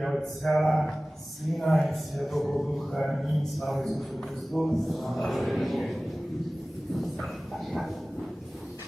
ім'я Отця, Сина і Святого Духа. Амінь. Слава Ісусу Христу.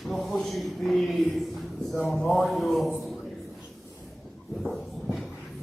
Хто хоче йти за мною,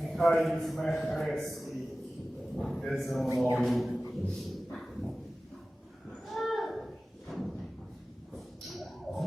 нехай візьме хрест і йде за мною.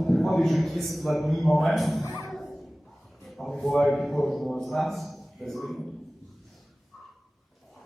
Приходить в житті складні моменти, але бувають кожного з нас без вини.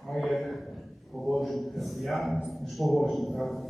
Ми як побожні християни, ми ж побожні, правда?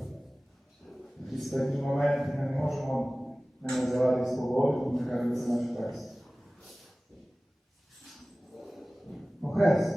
Такі складні моменти ми не можемо не називатись побожними, ми кажемо, це наш хрест. Ну, хрест,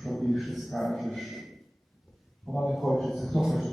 що більше скажеш, воно не хочеться. Хто хоче?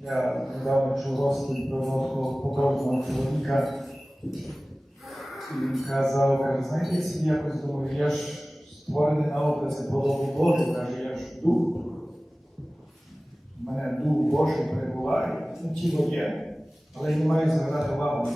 Я недавно чув розповідь про одного побожного чоловіка. І він казав, каже, знаєте, я собі якось думаю, я ж створений на образи подобу Божу, каже, я ж дух. У мене дух Божий перебуває, ну тіло є, але я не маю звертати увагу на.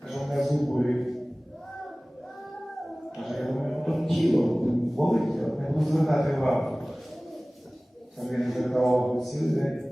Каже, у мене зуб. Каже, я думаю, ну то тіло болить, але не буду звертати увагу. Каже, я не звертав цілий день,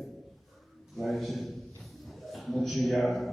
вечір, вночі я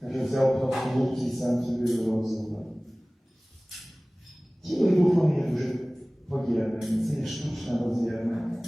Каже, взяв просто лупці і сам собі розумів. Тіло і дух вони є дуже поділені, це є штучне роз'єднання.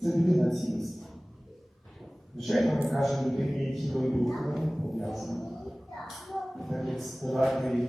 Це людина цілісна. Звичайно, ми кажемо, людині є тіло і дух, вони пов'язані. Так як сказати,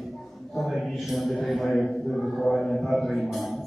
хто найбільше на дітей має виховання тато і мама.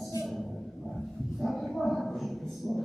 Тато і мама, кажу, прислові.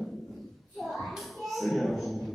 Все є важливо.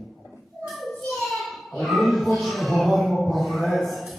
Але коли ми хочемо говоримо про хрест,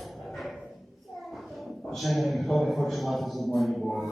звичайно, ніхто не хоче мати зубної болі.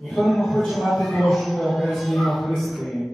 Ніхто не хоче мати ми окреслюємо хрести.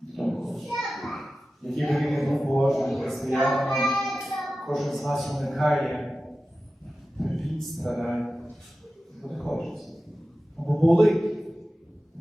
Ніхто не хоче. Які би він не був християнами, кожен з нас уникає терпіть, страдань. Ніхто не хоче. Бо болить.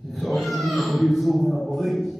Ніхто хоче болить зуб на болить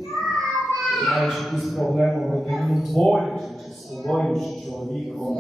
маєш якусь проблему в родині боляче, чи з собою, чи чоловіком,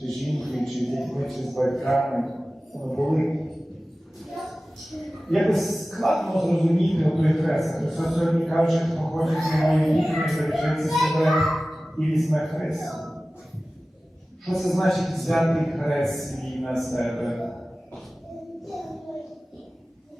чи жінкою, чи дітьми, чи з батьками, воно болить. Якось складно зрозуміти той хрест. Христос сьогодні каже, хто хоче зі мною віки, заречеться себе і візьме хрест. Що це значить взяти хрест свій на себе?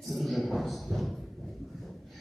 Це дуже просто.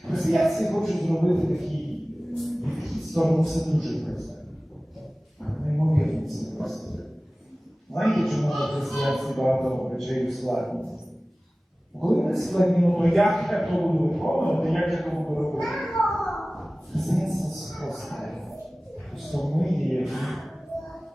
Християнці хочуть зробити такі сторону все дуже просто. Неймовірно все просто. Знаєте, чому християнці багато речей ускладні? Ну як то буду виконувати, як то буду робити? Християнство спросте. Просто ми є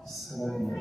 складні.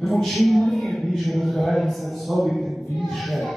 Тому чим ми більше розбираємося в собі, тим більше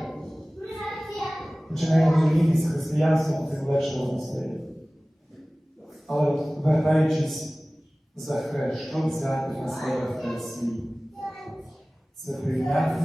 починаємо розуміти з християнством, тим легше воно стає. Але вертаючись за хрест, що взяти на себе хрест свій? Це прийняти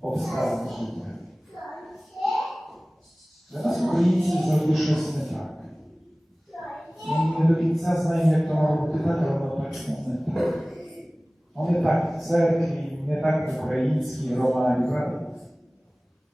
обставини життя. Для нас, українців, завжди щось не так. Ми не до кінця знаємо, як то бути так, воно точно не так. Воно не так в церкві, не так в українській громаді, правда?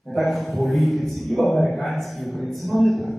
Не так в політиці, і в американській українці, ну не так.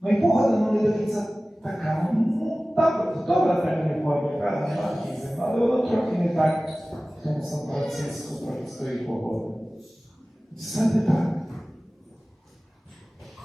Ну і погода ну, не до кінця така, ну так, добра так не формі, правда, хізм, але воно трохи не так в тому Сан-Франциско трохи стоїть погода. Все не так.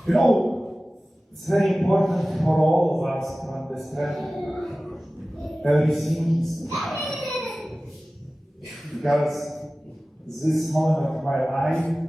You know, it's very important for all of us to understand everything because this moment of my life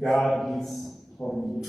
God is for me.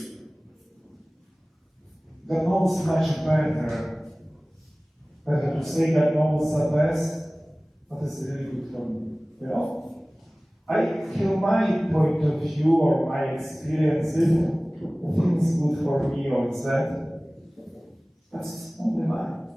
God knows much better. Better to say God knows the best, but it's really good for me. You know? I feel my point of view or my experiences, things good for me or that. That's only mine.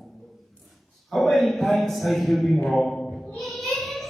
How many times I have been wrong?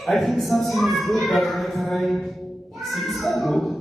I think something is good, but later I see it's not good.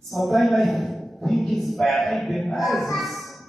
Sometimes I think it's bad, I deny this.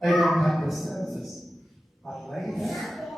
I don't understand this. But later,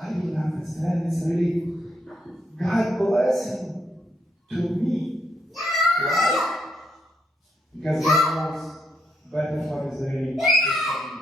I will understand it's really God bless him to me. Why? Because God knows better what is really good for me.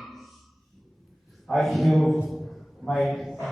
I feel my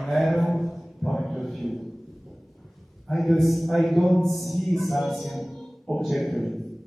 narrow point of view. I just I don't see something objectively.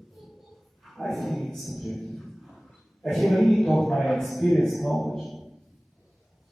I think it's subjective. I can only talk my experience knowledge.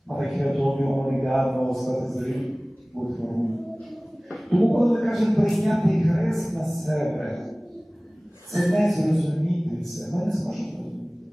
But I cannot only only God knows what is really good for me. Тому, коли ми кажемо прийняти хрест на себе, це не зрозуміти Це. Ми не зможемо зрозуміти.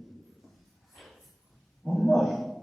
Ми не можемо.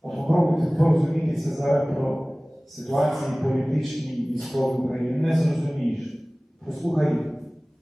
Попробуйте порозумітися зараз про ситуації політичні військові в Україні. Не зрозумієш. Послухай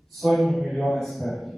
сотні мільйон експертів.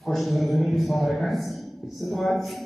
Хочете зрозумітися в американській ситуації?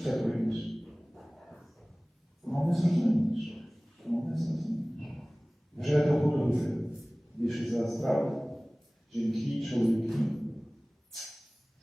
Ще трудніше. Тому не зрозумієш. Тому не зрозумієш. Вже до худоби більше за справи. Жінки, чоловіки.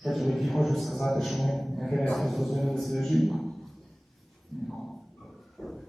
Що чоловіки хочуть сказати, що ми наконець зрозуміли своє?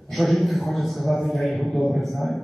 А що жінки хочуть сказати, я його добре знаю?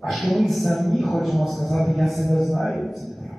А що ми самі хочемо сказати, я себе знаю, це неправда.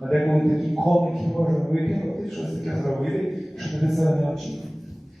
Ми деколи такі комики можемо викинути, щось таке зробити, що ти це не очікує.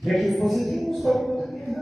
Як і в позитивну сторону, так і в.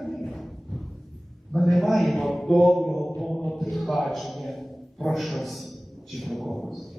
Ми не маємо доброго повноти бачення про щось чи про когось.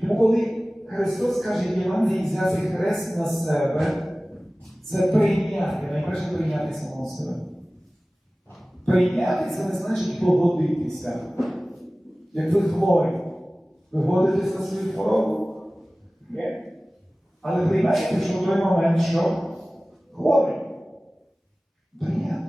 Тому коли Христос каже в Євангелії взяти хрест на себе, це прийняти, найперше прийняти самого себе. Прийняти це не значить погодитися. Як ви хворі, ви годитесь на свою хворобу? Ні. Але приймаєте, що в той момент, що хворий. Прийняти.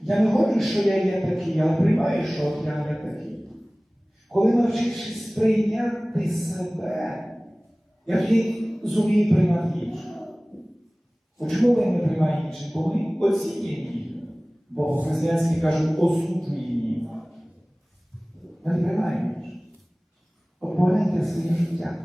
Я не говорю, що я є такий, але приймаю, що я є такий. Коли навчившись прийняти себе, я тоді зумію приймати інших. Чому ви не приймаєте інших? Бо ми оцінюємо їх. Бо по-християнськи кажуть, осуджуємо їх. Ми не приймаємо інших. От погляньте своє життя.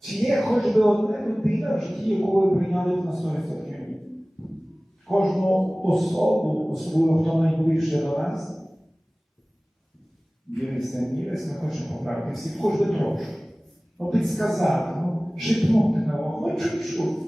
Чи є хоч би одна людина в житті, яку ви прийняли на 100%? Кожну особу, особливо хто найближче до нас, віриться, не віриться, ми хочемо поправити всіх, хоч би трошки. Ну, підсказати, ну, шепнути на вогонь, чуть-чуть.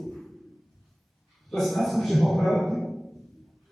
Хтось нас хоче поправити,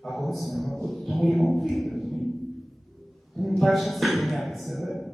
а когось не робить. Тому йому потрібно. Тому перше це прийняти себе,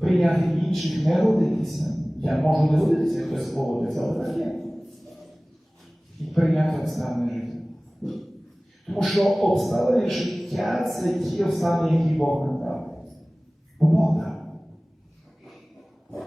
прийняти інших, не родитися. Я можу не родитися, хтось поводиться, але так є. І прийняти обставини життя. Тому що обставини життя це ті обставини, які Бог нам дав. Бо Бог дав.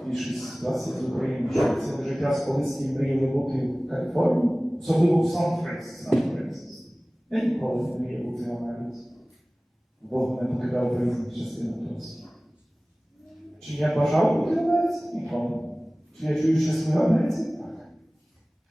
Більшість з вас є з України, що це життя з колись і мріяли бути в Каліфорнії, особливо в Сан-Франциско. Сан-Франциско. Я ніколи не мріяв бути в Америці. Бог мене покидав в різних частинах того світу. Чи я бажав бути в Америці? Ніколи. Чи я чую щасливо в Америці? Так.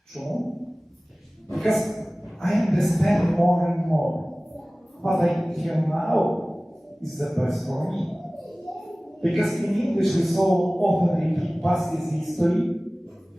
Чому? Because I understand more and more. What I hear now is the best for me. Because in English we so often repeat past is history,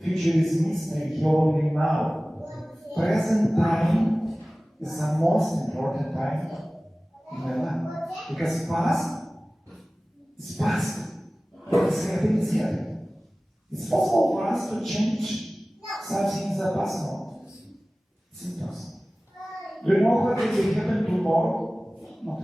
future is mystery, here only now. Present time is the most important time in my life. Because past is past. It's happening is happening. It's possible for us to change something in the past moment. It's impossible. Do you know what will happen tomorrow? No.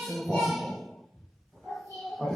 It's impossible.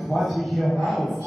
But what we hear now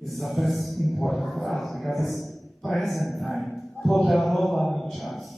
is the best important for us because it's present time. Подарований час.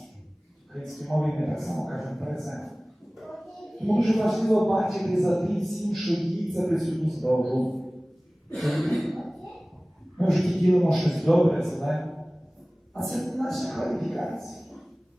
В українській мові ми так само кажемо презент. Тому дуже важливо бачити за тим всім, що діється присутність Богу. Ми в житті ділимо щось добре, зле. А це наша кваліфікація.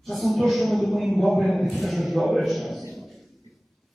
Часом то, що ми думаємо добре, не таке щось добре часом.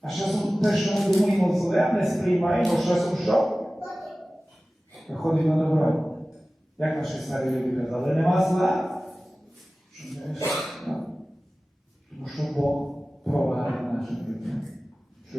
А часом те, що ми думаємо зле, не сприймаємо часом що? Виходить на добро. Як наші старі люди казали, нема зла. Що не вийшло? Тому що Бог провадить наше життя. Що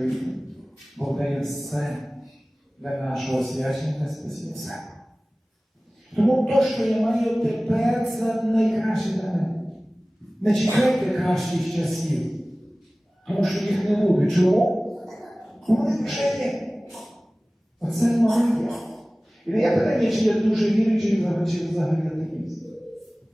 Бог дає все для нашого освячення спасіння все. Тому то, що я маю тепер, це найкраще для мене. Не чекайте кращих часів, тому що їх не буде. Чому? Вже є. Оце воно. І є питання, чи я дуже віруючий, чи взагалі- атеїст.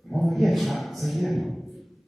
Воно є, так, це є.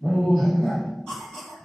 Воно вже немає.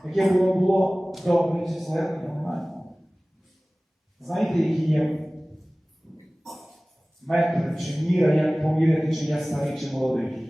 Яке воно було добре чи зле, воно немає. Знаєте, які є метри чи міра, як поміряти, чи я старий, чи молодий?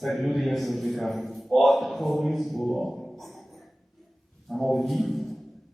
Так люди, як завжди кажуть, от колись було. А молоді,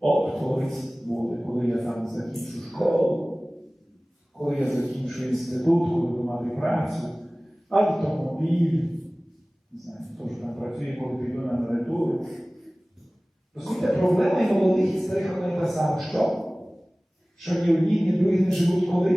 от колись були, коли я там закінчу школу, коли я закінчу інститут, коли буду мати працю, автомобіль, не знаю, хто ж там працює, коли піду на меритуру. Розумієте, проблема молодих і старих й та сама. Що? Що ні одні, ні другі не живуть коли?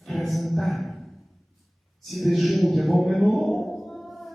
В презентанні. Ці десь живуть або в минулому,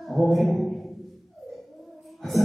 або в майбутньому. Це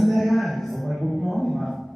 бо майбутнього нема.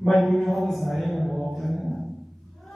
Майбутнього не знає, вже нема.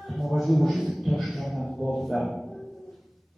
Тому важливо жити те, що нам Бог дав.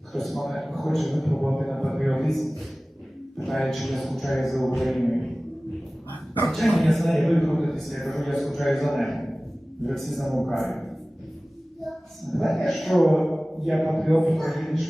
Хтось мене хоче випробувати на патріотизм, питає, чи я скучаю за Україною. Звичайно, я знаю викрутитися, я кажу, я скучаю за небом. Вже всі що я патріот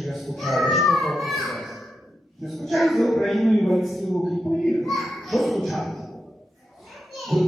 я скучаю, що то? Ти скучаєш за Україною що скучати? Бо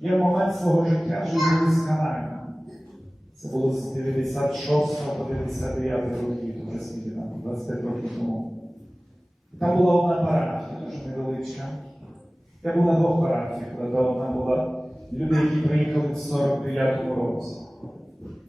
є. Момент свого життя жив з Канаді. Це було з 96 по 99 років, вже скільки 25 років тому. Там була одна парафія, дуже невеличка. Я був на двох парафіях, але одна була люди, які приїхали в 49-му році.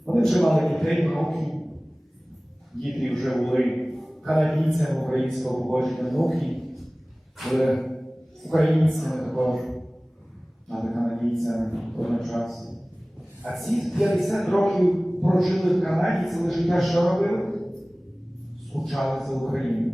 Вони вже мали дітей, внуки. Діти вже були канадійцями українського походження, були українцями також, але канадійцями одночасно. А ці 50 років прожили в Канаді, ціле життя що робили? Скучали за Україну.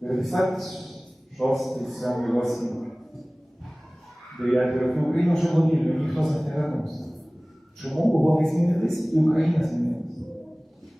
56, 7, 8, 9 років Україна вже була ніхто з них не вернувся. Чому? Бо вони змінились і Україна змінилася.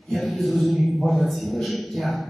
Я тоді зрозумів, можна ціле життя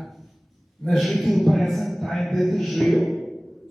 не жити в present time, де ти жив,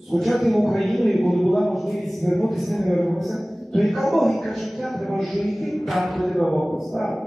скучати в Україну, і коли була можливість звернутися, не вернутися, то яка логіка життя треба жити там, де тебе Бог поставив?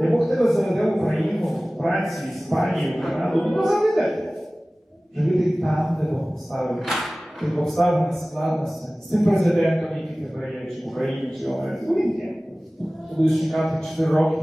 Як Бог тебе заведе в Україну, Францію, Іспанію, Канаду, ну заведе. Жити там, де Бог поставив. Ти поставив на складності з тим президентом, який є, чи в Україні, чи. Ну, він є. Ти будеш чекати 4 роки.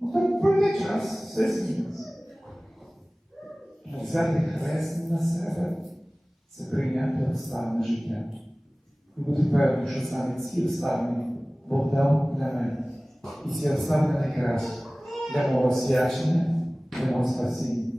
Ну, так пройде час, все зміниться. Взяти хрест на себе це прийняти обставини життя. І бути певним, що саме ці обставини Бог дав для мене. І ці обставини найкращі для мого свячення, для мого спасіння.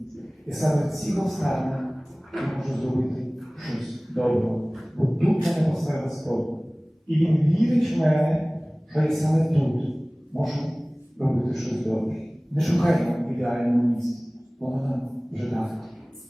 І саме в цих обставинах я можу зробити щось добре. Бо тут мене поставив Господь. І Він вірить в мене, що я саме тут можу робити щось добре. Не шукаймо ідеального місця, воно нам вже дано.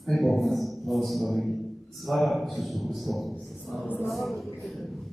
Хай Бог нас благословить. Слава Ісусу Христу! Слава Богу.